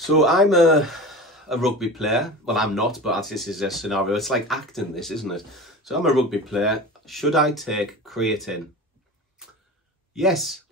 So I'm a, a rugby player. Well, I'm not, but this is a scenario. It's like acting this, isn't it? So I'm a rugby player. Should I take creatine? Yes.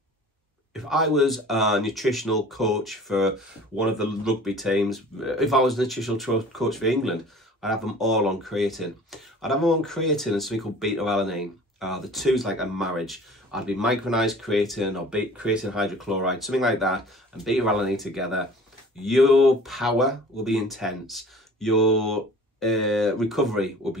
If I was a nutritional coach for one of the rugby teams, if I was a nutritional coach for England, I'd have them all on creatine. I'd have them on creatine and something called beta-alanine. Uh, the is like a marriage. I'd be micronized creatine or be creatine hydrochloride, something like that, and beta-alanine together. Your power will be intense. Your uh, recovery will be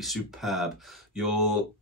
superb. Your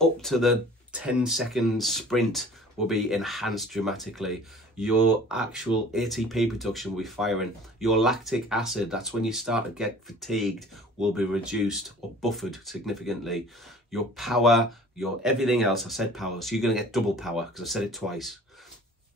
up to the 10 second sprint will be enhanced dramatically. Your actual ATP production will be firing. Your lactic acid, that's when you start to get fatigued, will be reduced or buffered significantly. Your power, your everything else, I said power, so you're going to get double power because I said it twice.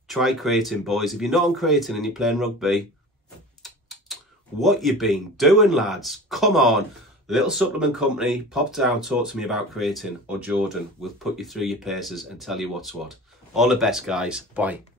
Try creatine, boys. If you're not on creatine and you're playing rugby, what you been doing, lads? Come on. Little supplement company, pop down, talk to me about creatine, or Jordan. We'll put you through your paces and tell you what's what. All the best, guys. Bye.